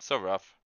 So rough.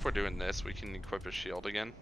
If we're doing this, we can equip a shield again.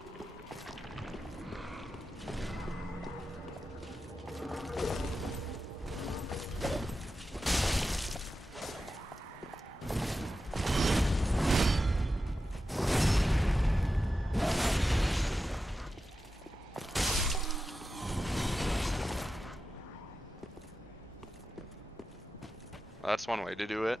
That's one way to do it.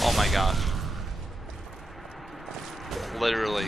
Oh my gosh. Literally.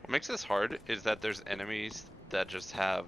What makes this hard is that there's enemies that just have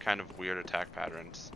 kind of weird attack patterns.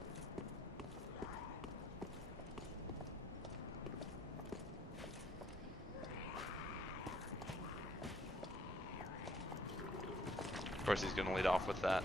Course he's gonna lead off with that.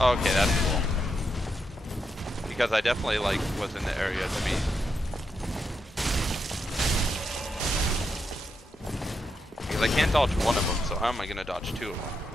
Okay, that's cool. Because I definitely like was in the area to be. Because I can't dodge one of them, so how am I gonna dodge two of them?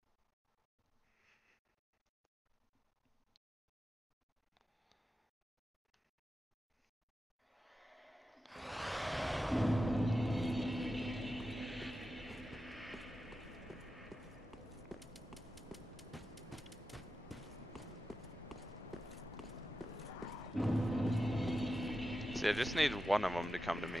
See, I just need one of them to come to me.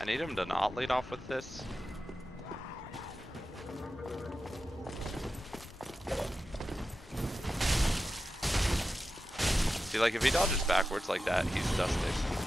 I need him to not lead off with this. See, like, if he dodges backwards like that, he's dusted.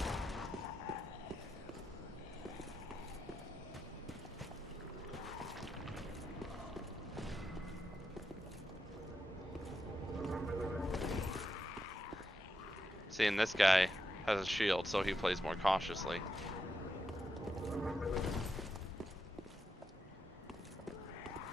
See, and this guy has a shield, so he plays more cautiously.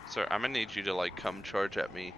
Sir, I'm gonna need you to, like, come charge at me.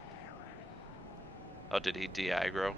Oh, did he de-aggro?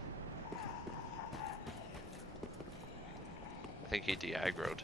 I think he de-aggroed.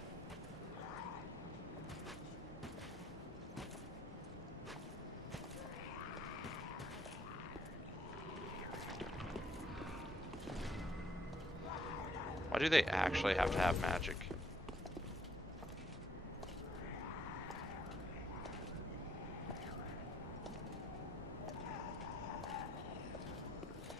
Do they actually have to have magic?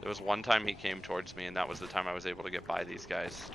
There was one time he came towards me and that was the time I was able to get by these guys.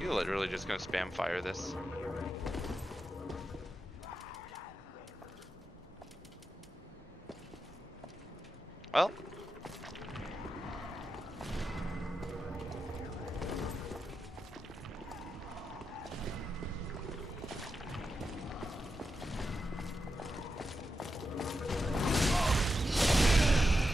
You literally just gonna spam fire this.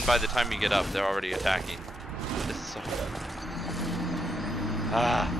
Then by the time you get up, they're already attacking. This is so... Ah.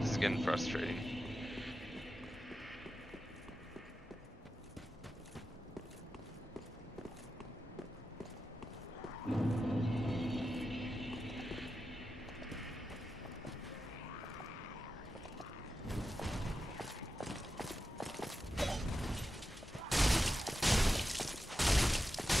This is getting frustrating.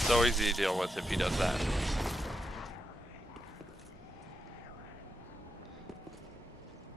So easy to deal with if he does that.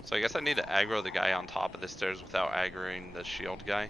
So I guess I need to aggro the guy on top of the stairs without aggroing the shield guy.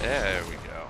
There we go.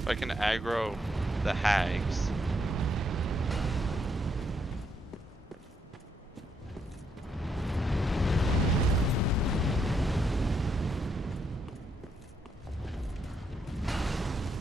If I can aggro the hags.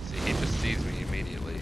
See, he just sees me immediately.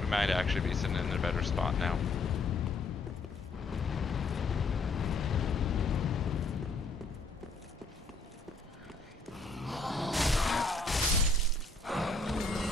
We might actually be sitting in a better spot now.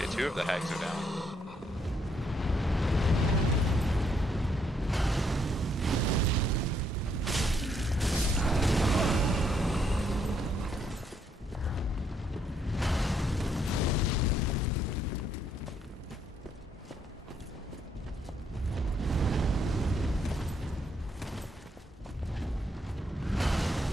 Okay, two of the hags are down.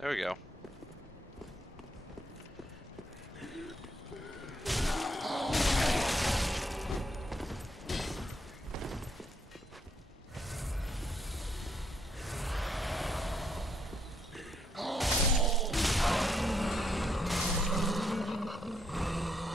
There we go.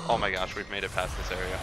Oh my gosh, we've made it past this area.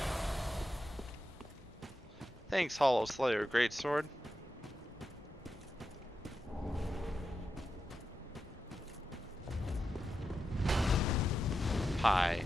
Thanks, Hollow Slayer. Great sword. pie.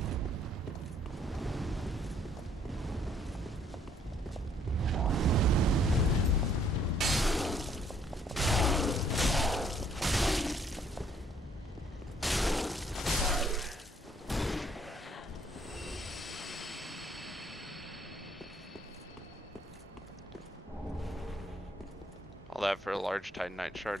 All that for a large Titanite shard.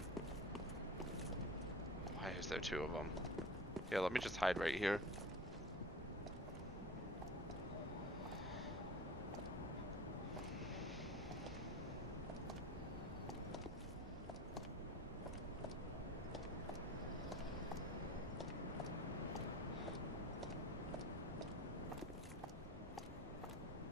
Why is there two of them? Yeah, let me just hide right here.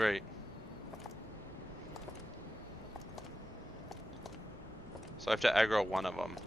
Great. I have to aggro one of them.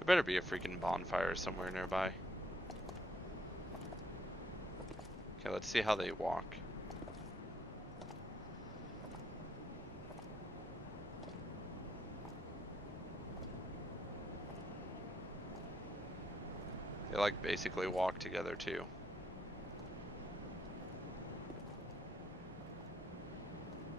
There better be a freaking bonfire somewhere nearby. Okay, let's see how they walk. They like basically walk together too.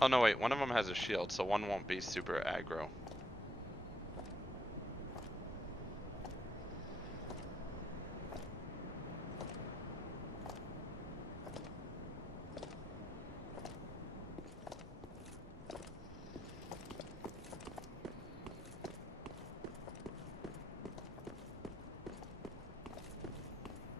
Oh no wait, one of them has a shield, so one won't be super aggro.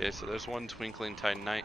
Okay, so there's one twinkling titanite.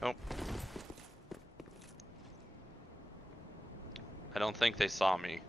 Nope. Oh. I don't think they saw me.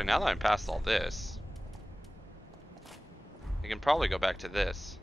Actually, now that I'm past all this, I can probably go back to this.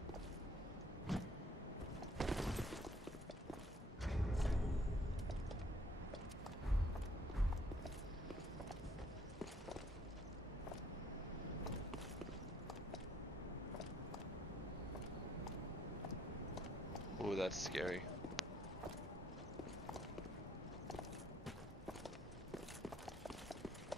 Ooh, that's scary.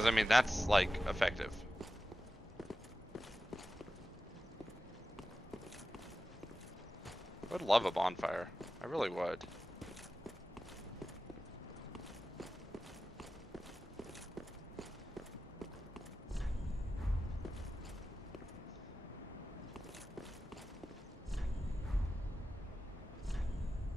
Because, I mean, that's, like, effective.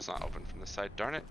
does not open from the side, darn it.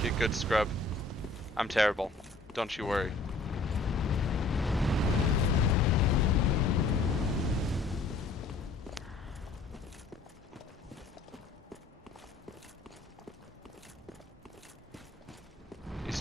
Get good, scrub. I'm terrible. Don't you worry.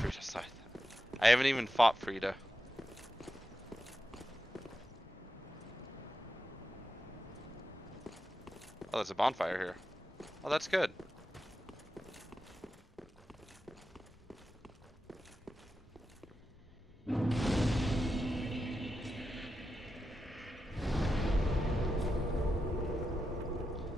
Friede? I haven't even fought Friede. Oh, there's a bonfire here. Oh, that's good.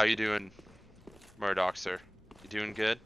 How you doing, Murdoch, sir? You doing good?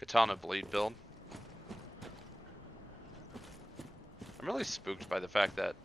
Katana Blade build. I'm really spooked by the fact that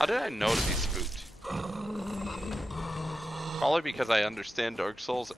How did I know to be spooked? Probably because I understand Dark Souls.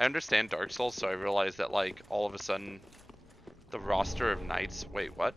I understand Dark Souls, so I realized that like all of a sudden the roster of knights. Wait, what?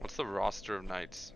What's the roster of knights?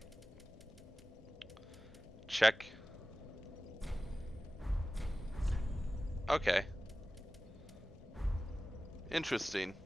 Check. Okay. Interesting.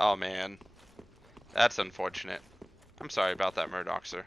Oh man. That's unfortunate. I'm sorry about that, Murdoch, sir.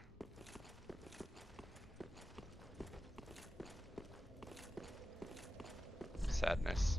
Sadness.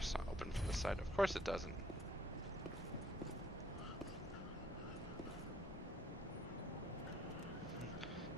It's not open from the side. Of course it doesn't.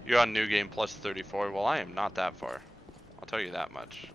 You're on new game plus 34. Well, I am not that far. I'll tell you that much.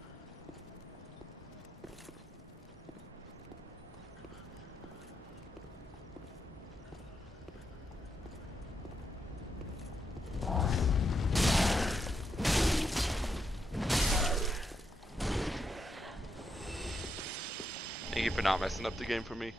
Not messing up the game for me.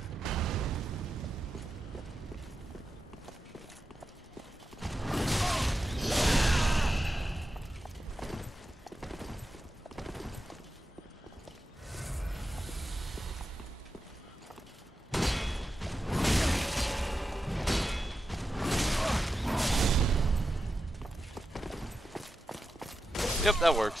Yep, that works.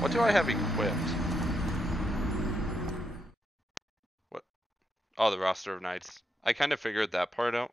What do I have equipped? What? Oh, the roster of knights. I kind of figured that part out.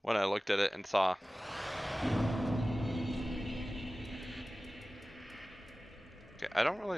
When I looked at it and saw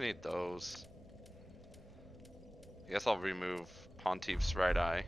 really need those. I guess I'll remove Pontiff's right eye.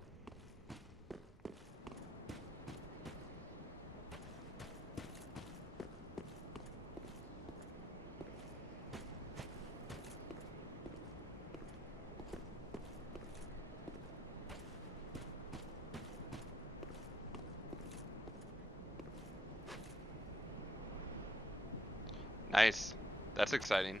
Nice. That's exciting.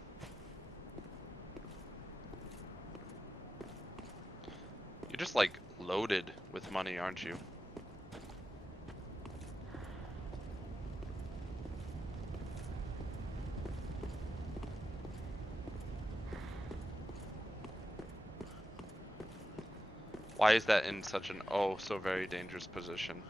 You're just like loaded with money, aren't you? Why is that in such an oh so very dangerous position?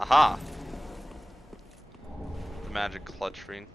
Aha! The magic clutch ring.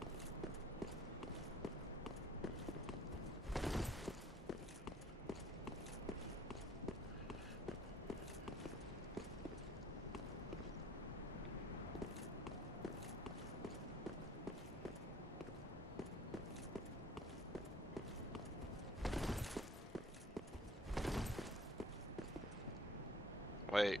Wait.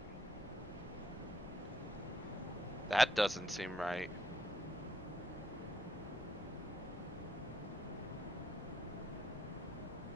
That doesn't seem right.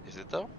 Is it though?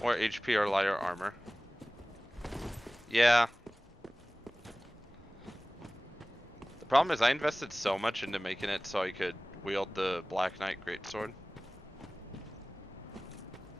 More HP or lighter armor. Yeah. The problem is I invested so much into making it so I could wield the Black Knight Greatsword.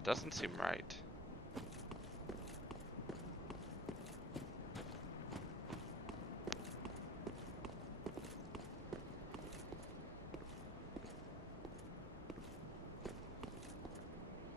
Doesn't seem right.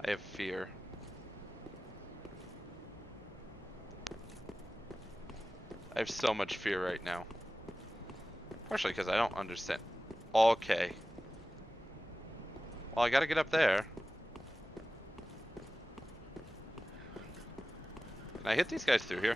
I have fear. I have so much fear right now. Partially because I don't understand. Okay. Well, I gotta get up there. Can I hit these guys through here?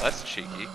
That's cheeky.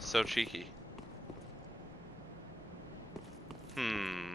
So cheeky. Hmm.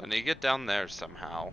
So I need to get down there somehow.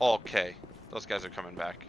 Okay, those guys are coming back.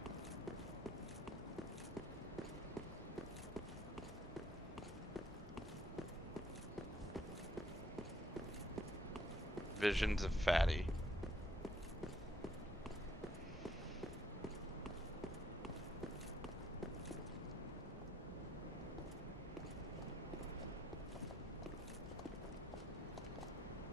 Visions of Fatty.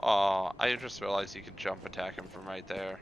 Oh, I just realized you could jump attack him from right there.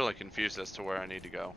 Really confused as to where I need to go.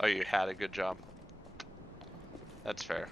Oh, you had a good job. That's fair.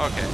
Okay.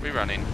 We running.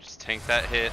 Just tank that hit.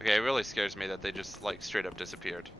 Okay, it really scares me that they just like straight up disappeared.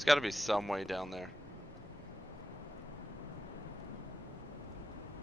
There's got to be some way down there.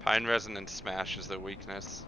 Pine resonance smash is their weakness.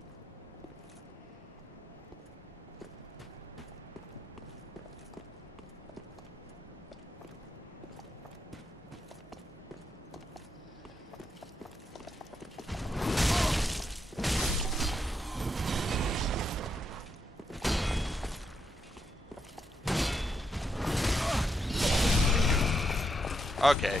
Okay.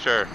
Sure.